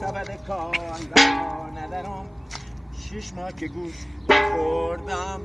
سبد کار را ندارم شش ماه که گوش خوردم.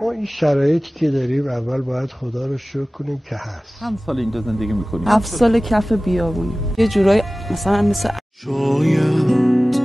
ما این شرایطی که داریم اول باید خدا رو شکر کنیم که هست. چند سال اینجا زندگی می‌کنی؟ هفت سال کف بیابونی. یه جورایی مثلا مثل شاید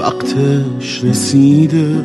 وقتش رسیده.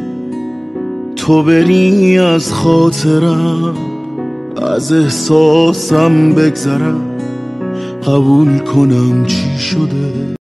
تو بری از خاطرم از احساسم بگذرم. قبول کنم چی شده.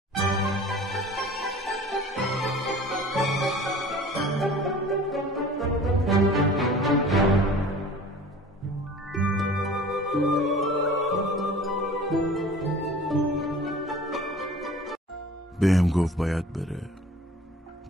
بهم گفت باید بره.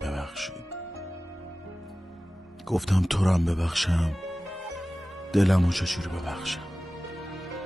ببخشید. گفتم تو رم ببخشم. دلم و چجور ببخشم.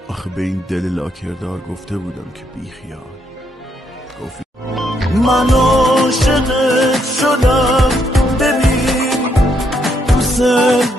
آخه به این دل لاکردار گفته بودم که بی خیال. گفت من عاشقت شدم. ببین دوست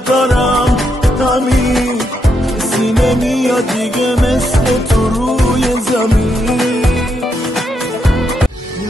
دارم. همین کسی نمیاد دیگه مثل تو روی زمین.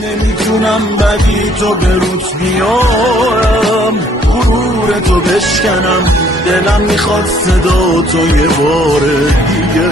نمی‌تونم بدی تو به روت بیارم غرور تو بشکنم. دلم می‌خواد صدا تو یه بار دیگه.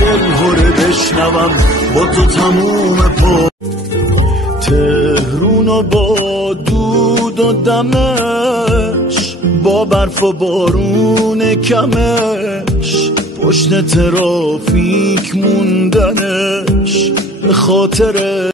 دل هره بشنوم با تو تموم پا. تهرون و با دود و دمش با برف و بارون کمش. پشت ترافیک موندنش به خاطر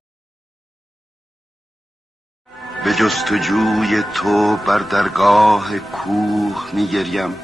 جستجوی تو بر درگاه کوه میگریم.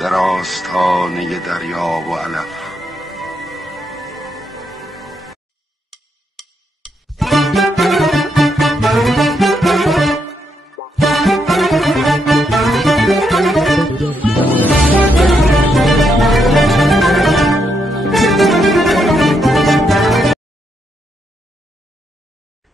در آستانه دریا و علف.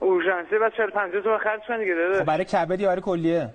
اورژانسی بعد 40 50 تومن خرج کن دیگه داده برای کبد یا برای کلیه؟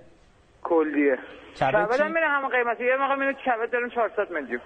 کلیه. کبد؟ هم میره همون قیمتی. یه موقع میره کبد داریم 400 میلیون.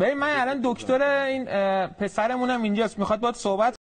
ببین من الان دکتر این پسرمونم اینجاست. می‌خواد باید صحبت